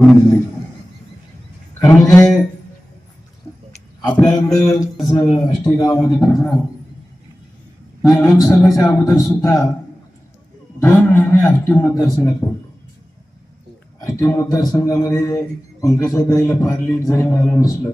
खरं म्हणजे आपल्या एवढं आष्टी गावामध्ये फिरलो मी लोकसभेच्या अगोदर सुद्धा दोन महिने आष्टी मतदारसंघात पडलो आष्टी मतदारसंघामध्ये पंकजाताईला फार लेट जरी मिळालं नसलं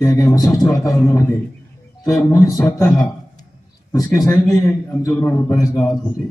त्या काही विशिष्ट वातावरणामध्ये तर मी स्वतः उसके साहेबही आमच्याबरोबर बऱ्याच गावात होते.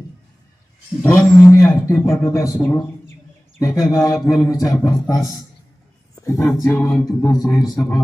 दोन महिने आष्टी पाठवता सोडून एका गावात गेलो मी चार पाच तास. तिथंच जेवण तिथंच जाहीर सभा.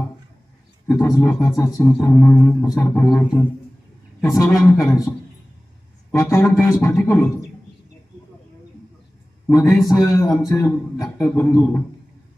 तिथंच लोकांचं चिंतन म्हणून विचार परिवर्तन. हे सगळं आम्ही करायचो. वातावरण त्यावेळेस प्रतिकूल होतं. मध्येच आमचे धाकटे बंधू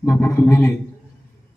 बापाराव मेले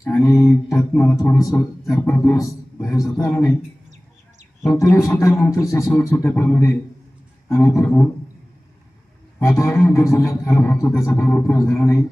आणि त्यात मला थोडस चार पाच दिवस बाहेर जाता आलं नाही. पण तरी सुद्धा नंतरच्या शेवटच्या टप्प्यामध्ये आम्ही प्रभू वातावरण बीड जिल्ह्यात खराब होतो त्याचा फार उपयोग झाला नाही.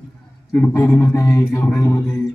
बीड बीडमध्ये गावराईमध्ये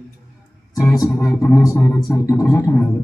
चाळीस हजार पन्नास हजाराचं डिपॉझिट मिळालं.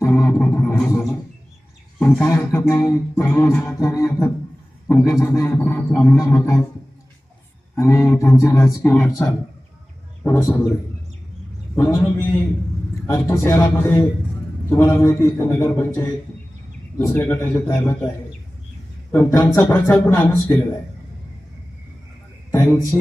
त्यामुळे आपण फार अभ्यास झाला. पण काय हरकत नाही पराभव झाला तरी आता पंकज जाधव हे परत आमदार होत आहेत. आणि त्यांची राजकीय वाटचाल पुढे सुरू आहे म्हणून मी आष्टी शहरामध्ये तुम्हाला माहिती आहे नगरपंचायत दुसऱ्या गटाच्या ताब्यात आहे. पण त्यांचा प्रचार पण आम्हीच केलेला आहे. त्यांची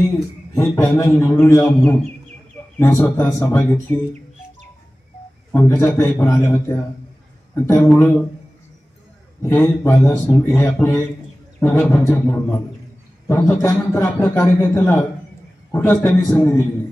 हे पॅनल निवडून या म्हणून मी स्वतः सभा घेतली. पंकजाताई पण आल्या होत्या. आणि त्यामुळं हे बाजार सम- हे आपले नगरपंचायत म्हणून आलं. परंतु त्यानंतर आपल्या कार्यकर्त्याला कुठंच त्यांनी संधी दिली नाही.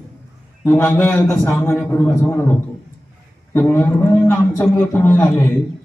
मी मागं एकदा सहा महिन्यापूर्वी असं म्हणत होतो की म्हणून आमच्यामुळे तुम्ही आले.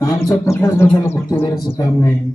आमच्या कुठल्याच लोकांना गुप्तदारीचं काम नाही.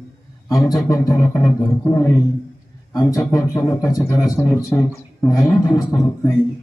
आमच्या कोणत्या लोकांना घरकुल नाही. आमच्या कुठल्या लोकांच्या घरासमोरची नाली दुरुस्त होत नाही.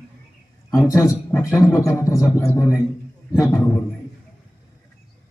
आमच्याच कुठल्याच लोकांना त्याचा फायदा नाही हे बरोबर नाही.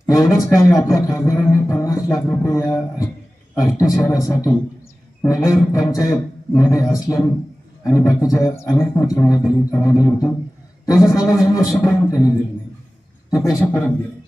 एवढंच काय आपल्या खासदारांनी पन्नास लाख रुपये या आष्टी शहरासाठी नगर पंचायत मध्ये असलम आणि बाकीच्या अनेक मित्रांना दिली कामं दिली होती. त्याचं साधं दोन वर्ष पण त्यांनी दिले नाही. ते पैसे परत गेले.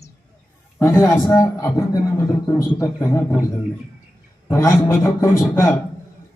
म्हणजे असा आपण त्यांना मदत करून सुद्धा त्यांना उपयोग झालं नाही. पण आज मदत करून सुद्धा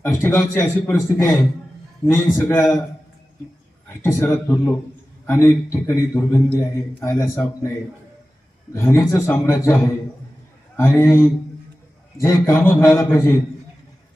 अष्टगावची अशी परिस्थिती आहे. मी सगळ्या आष्टी शहरात फिरलो. अनेक ठिकाणी दुर्गंधी आहे आयला साफ नाही. घाणीचं साम्राज्य आहे. आणि जे कामं व्हायला पाहिजे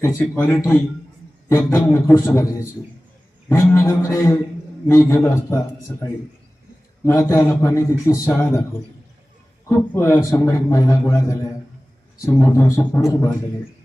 त्याची क्वालिटी एकदम निकृष्ट दर्जाची. भीमनगरमध्ये मी गेलो असता सकाळी. मला त्या लोकांनी तिथली शाळा दाखवली. खूप शंभर एक महिला गोळा झाल्या. शंभर दोनशे पुरुष गोळा झाले.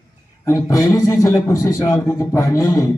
आणि पहिली जी जिल्हा परिषद शाळा होती ती पाडलेली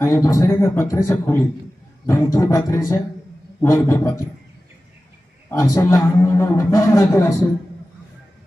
आणि दुसऱ्या एका पत्र्याच्या खोलीत भिंती पात्र्याच्या वर पात्र. असे लहान मुलं उभारून राहतील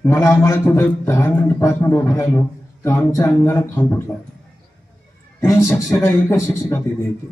मला आम्हाला तिथं दहा मिनिट पाच मिनिट उभं राहिलो तर आमच्या अंगाला खांब फुटला होता. तीन शिक्षिका एकच शिक्षिका तिथे येते.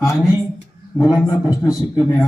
आणि मुलांना प्रश्न शिकवणे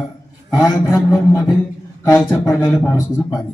अर्ध्या मध्ये कालच्या पडलेल्या पावसाचं पाणी.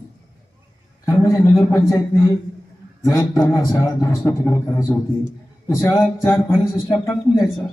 खरं म्हणजे नगरपंचायतने जर त्यांना शाळा दुरुस्त तिकडे करायची होती तर शाळा चार पाण्याचा स्टाफ टाकून द्यायचा.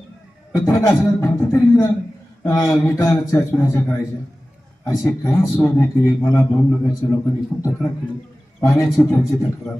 प्रत्येक असं भिंत तरी निदान विटाच्या चुनाच्या करायच्या. अशी काही सोय नाही केली मला दोन नगरच्या लोकांनी खूप तक्रार केली. पाण्याची त्यांची तक्रार.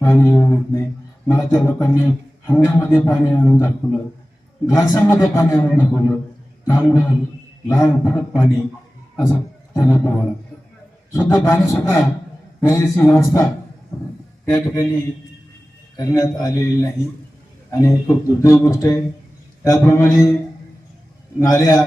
पाणी येत नाही. मला त्या लोकांनी हंड्यामध्ये पाणी आणून दाखवलं. ग्लासामध्ये पाणी आणून दाखवलं. तांबडं लाल फडक पाणी असं त्यांना पाहावं लागतं शुद्ध पाणी सुद्धा पिण्याची व्यवस्था त्या ठिकाणी करण्यात आलेली नाही. आणि खूप दुर्दैव गोष्ट आहे. त्याप्रमाणे नाल्या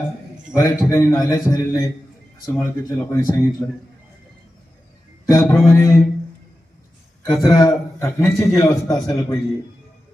बऱ्याच ठिकाणी नाल्या झालेल्या नाहीत असं मला तिथल्या लोकांनी सांगितलं. त्याप्रमाणे कचरा टाकण्याची जी अवस्था असायला पाहिजे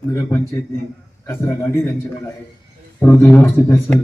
नगरपंचायतने कचरा गाडी त्यांच्याकडे आहे. परंतु व्यवस्थित त्याचं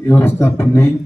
व्यवस्थापन नाही.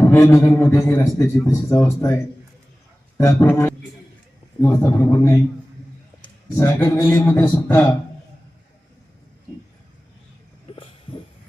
पुणे नगरमध्येही रस्त्याची तशीच अवस्था आहे. त्याप्रमाणे व्यवस्था बरोबर नाही. सायकल गल्लीमध्ये सुद्धा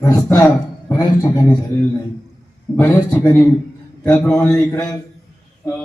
रस्ता बऱ्याच ठिकाणी झालेला नाही. बऱ्याच ठिकाणी त्याप्रमाणे इकडे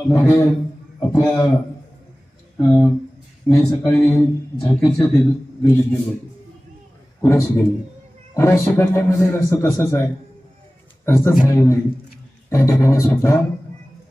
मध्ये आपल्या मे मी सकाळी झाकीच्या ते गल्लीत गेलो होतो. कुराशी गल्ली. कुराशी गल्लीमध्ये रस्ता तसाच आहे. रस्ता झालेला नाही. त्या ठिकाणी सुद्धा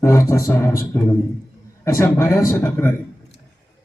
व्यवस्था सांभाळू शकलेलं नाही. अशा बऱ्याचशा तक्रारी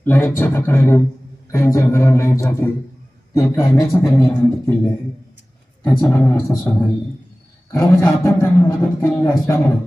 लाईटच्या तक्रारी काहींच्या घरात लाइट जाते. ते काढण्याची त्यांनी विनंती केली आहे. त्याची मला व्यवस्था सुधारली खरं म्हणजे आपण त्यांना मदत केलेली असल्यामुळं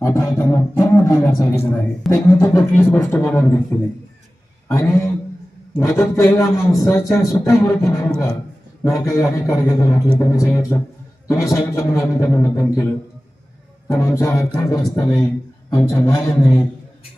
आपल्याला त्यांना पूर्ण देण्याचा अधिकार आहे. त्यांनी तर कुठलीच गोष्ट बनवून घेतली नाही. आणि मदत केलेल्या माणसाच्या सुद्धा विरोधी भूमिका मला काही अधिकार कार्यकर्ते म्हटलं त्यांनी सांगितलं. तुम्ही सांगितलं म्हणून आम्ही त्यांना मतदान केलं. पण आमच्या अर्थात रस्ता नाही आमच्या नाल्या नाही.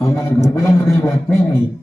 आम्हाला घरकुलामध्ये बातमी नाही.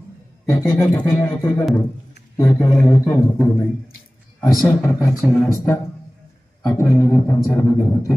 एकेका ठिकाणी ऐकायला लोक एकेका एका घरकुल नाही अशा प्रकारची व्यवस्था आपल्या नगरपंचायतमध्ये होते.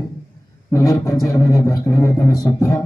नगरपंचायतमध्ये दाखले घेताना सुद्धा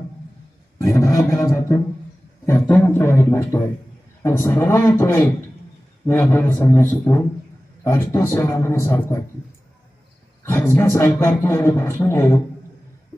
भेदभाव केला जातो. ही अत्यंत वाईट गोष्ट आहे. आणि सर्वात वाईट मी आपल्याला सांगू शकतो राष्ट्रीय शहरामध्ये सावकारकी खाजगी सावकारकी एवढी प्रश्न आहे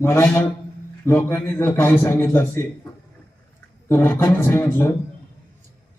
मला लोकांनी जर काही सांगितलं असेल तर लोकांनी सांगितलं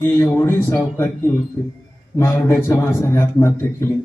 ही एवढी सावकारकी होती मावड्याच्या माणसाने आत्महत्या केली.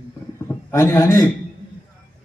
आणि अनेक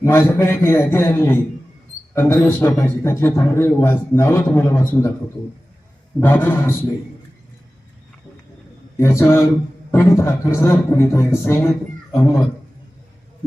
माझ्याकडे एक यादी आणली. पंधरा लोकांची त्यातले थोडे वाच नावं तुम्हाला वाचून दाखवतो. बाबू भोसले. याच्यावर पीडित हा कर्जदार पीडित आहे. सय्यद अहमद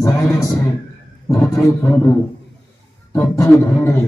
जावेद शेख धोत्रे खंडू पप्पू धोंडे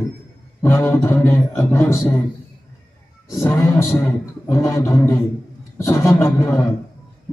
माळू धोंडे अकबर शेख सयम शेख अमोल धोंडे सुधम अग्रवाल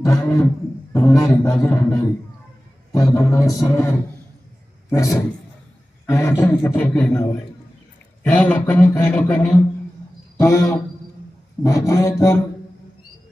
दानी भंडारी दाजी भंडारी त्या भंडारी समीर मेसरी आणखी किती काही नाव आहे. ह्या लोकांनी काही लोकांनी तो भोपळे तर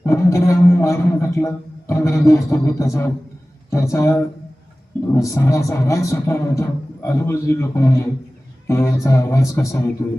म्हणून आम्ही मारून टाकला. पंधरा दिवस तो त्याचा त्याचा सणाचा वास सुटल्यानंतर आजूबाजूचे लोक म्हणले की याचा वास कसा येतोय?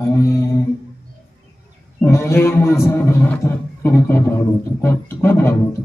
आणि कधी खूप लावलं होतं खूप लावलं होतं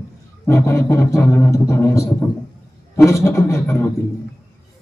चालल्यानंतर सापडला कारवाई केली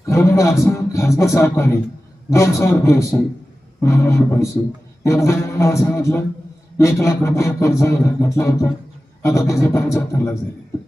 खरं म्हणजे असं दोन पैसे पैसे एक जणांनी मला सांगितलं एक लाख रुपये कर्ज घेतलं होतं आता त्याचे पंच्याहत्तर लाख झाले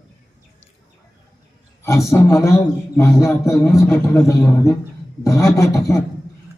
असं मला माझ्या आता वीस बैठका झाल्यामध्ये दहा बैठकीत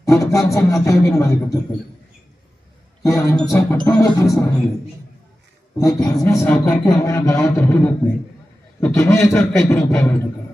पीडितांच्या नातेवाईकांनी माझ्याकडे केलं हे आमच्या कुटुंबातील राहिले हे खाजगी सावकार की आम्हाला गावातर्फे देत नाही तर तुम्ही याच्यावर काहीतरी उपाययोजना करा.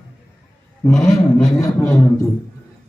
म्हणून माझी आपल्याला म्हणते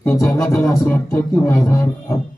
की ज्याला त्याला असं वाटतं की माझा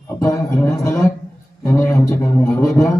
अपाय अन्याय झाला त्याने आमच्याकडे नावे द्या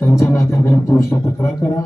त्यांच्या नात्याकडे पुरुषला तक्रार करा.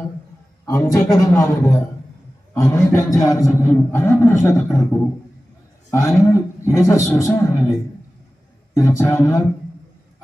आमच्याकडे नावं द्या आम्ही त्यांचे अर्ज घेऊन आम्ही तक्रार करू. आणि हे जे शोषण झालेले याच्यावर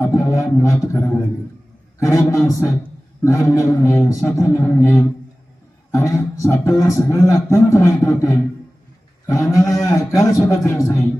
आपल्याला मात करावी लागेल. गरीब माणसं आहेत घर मिळून घे शेती मिळून घे आणि आपल्याला सगळ्यांना अत्यंत वाईट वाटेल कानाला ऐकायला सुद्धा त्रास जाईल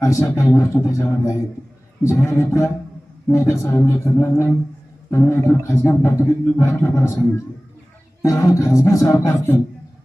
अशा काही गोष्टी त्याच्यामध्ये आहेत. जाहीररित्या मी त्याचा उल्लेख करणार नाही पण मी एका खाजगी बैठकीत मी बऱ्याच लोकांना सांगितलं. की खाजगी सावकारकी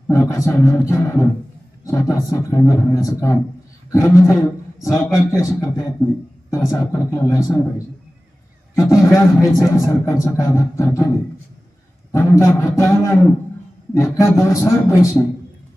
लोकांच्या नोंदकी म्हणून स्वतःच खरेदी होण्याचं काम. खरं म्हणजे सावकारकी अशी करता येत नाही. त्याला सावकारकीला लायसन पाहिजे. किती व्याज घ्यायचं हे सरकारचं काय तरतूद आहे पण त्या भरताना एका दिवसावर पैसे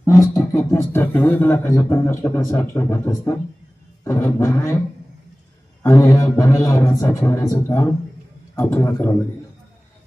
वीस टक्के तीस टक्के एक लाखाचे पन्नास टक्के साठ लाख होत असतात. तर हे गुन्हा आहे आणि या गुन्ह्याला वाचा ठेवण्याचं काम आपल्याला करावं लागेल.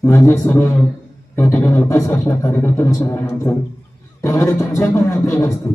माझे सर्व या ठिकाणी उपस्थित असल्या कार्यकर्त्यांना म्हणतो त्यामध्ये तुमच्या पण नातेवाईक असतील.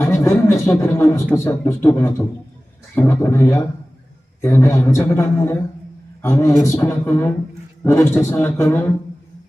आणि जरी नसले तरी माणूस कशा दृष्टिकोनातून किंवा तुम्ही या या आमच्याकडे आणून द्या. आम्ही एस पीला कळवू पोलीस स्टेशनला कळवू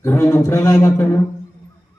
गृहमंत्रालयाला कळवू.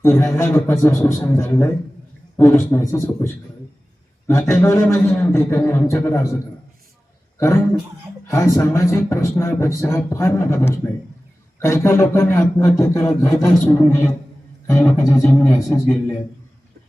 की ह्या ह्या लोकांचं शोषण झालेलं आहे. पोलीस न्यायची चौकशी करावी. नातेवाईकाला माझी विनंती त्यांनी आमच्याकडे अर्ज करा. कारण हा सामाजिक प्रश्नापेक्षा हा फार मोठा प्रश्न आहे. काही काही लोकांनी आत्महत्या केल्या घरदार सोडून गेले. काही लोकांच्या जमिनी असेच गेलेल्या आहेत.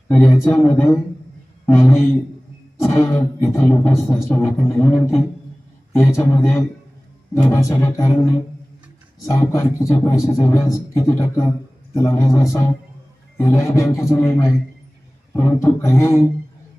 तर याच्यामध्ये माझी सर्व इथे उपस्थित असल्या लोकांना विनंती याच्यामध्ये दबाचं कारण नाही सावकारकीच्या पैशाचं व्याज किती टक्का त्याला व्याज असावं यालाही बँकेचे नियम आहेत परंतु काही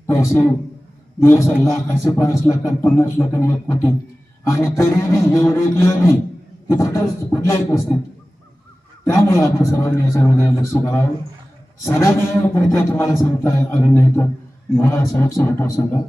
पैसे दिवस लाखाचे पाच लाख पन्नास लाख एक कोटी. आणि तरीही एवढे नाही की फुटच कुठल्याही परिस्थितीत त्यामुळे आपण सर्वांनी याच्यामध्ये लक्ष करावं सगळ्यांनी तुम्हाला सांगता आलं नाही तर मला सर्वच वाटत सांगा.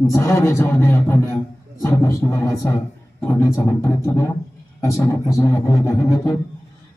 जरूर याच्यामध्ये आपण या सर्वप्रश्न वाचा. फोडण्याचा आपण प्रयत्न करू. अशा प्रकारचे मी आपल्याला दाखल देतो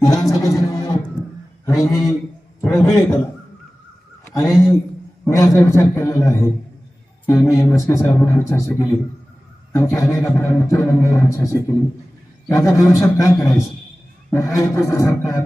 विधानसभेचे निवडणूक आणि ही थोडा वेळ आहे त्याला. आणि मी असा विचार केलेला आहे की मी एम एस के साहेबांवर चर्चा केली. आणखी अनेक आपल्या मित्रमंडळावर चर्चा केली. की आता भविष्यात काय करायचं? महायुतीचं सरकार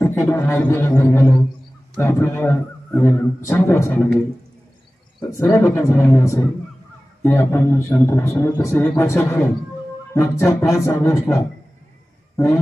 तिकीट महायुतीला जर गेलं तर आपल्याला शांत बसायला लागेल. सर्व लोकांचं म्हणणं असेल की आपण शांत बसलो तसं एक वर्षापूर्वी मागच्या पाच ऑगस्टला मी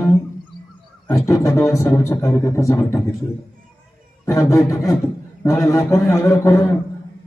अष्टपदावर सर्वोच्च कार्यकर्त्याची बैठक घेतली. त्या बैठकीत मला लोकांनी आग्रह करून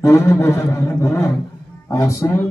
बोलणं बोलायला बोलणार असं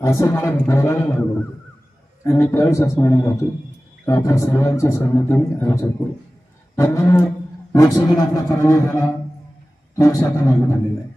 असं मला बोलायला लागलं होतं. आणि मी त्यावेळेस असं म्हणलं होतो की आपण सर्वांच्या सहमतीने आयोजन करू. पण लोकसभेला आपला पराभव झाला. तो वर्ष आता मागे पडलेला आहे.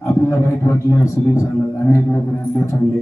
आपल्याला वाईट वाटलं सगळी झालं. अनेक लोक रस्ते थांबले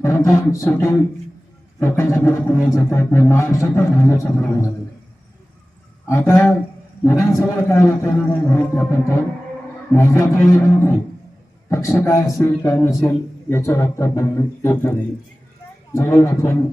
परंतु शेवटी लोकांच्या पुढे कोणी जातात महाराष्ट्रातच भाजपचा प्रभाव झालेला आहे आता विधानसभेला काय वातावरण माहिती आपण तर माझी आपल्याला विनंती पक्ष काय असेल काय नसेल याच्या आता बोलणं योग्य नाही. जवळ आपण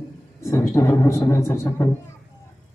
श्रेष्ठ सगळ्या चर्चा करू.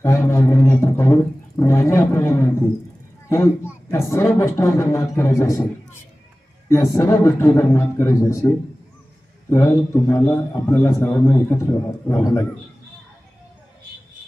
काय मागणी ते करू माझी आपल्याला विनंती की त्या सर्व गोष्टीवर जर मात करायची असेल या सर्व गोष्टीवर जर मात करायची असेल तर तुम्हाला आपल्याला सर्वांना एकत्र राहावं लागेल.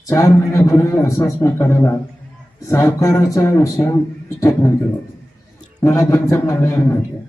चार महिन्यापूर्वी असेसमेंट करायला सावकाराच्या विषयी स्टेटमेंट केलं होतं. मला त्यांच्या मॅडम म्हटल्या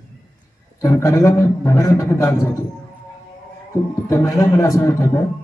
कारण कडेला मी बघण्यापैकी दाग जातो. तर त्या महिला मला असं म्हणत होत्या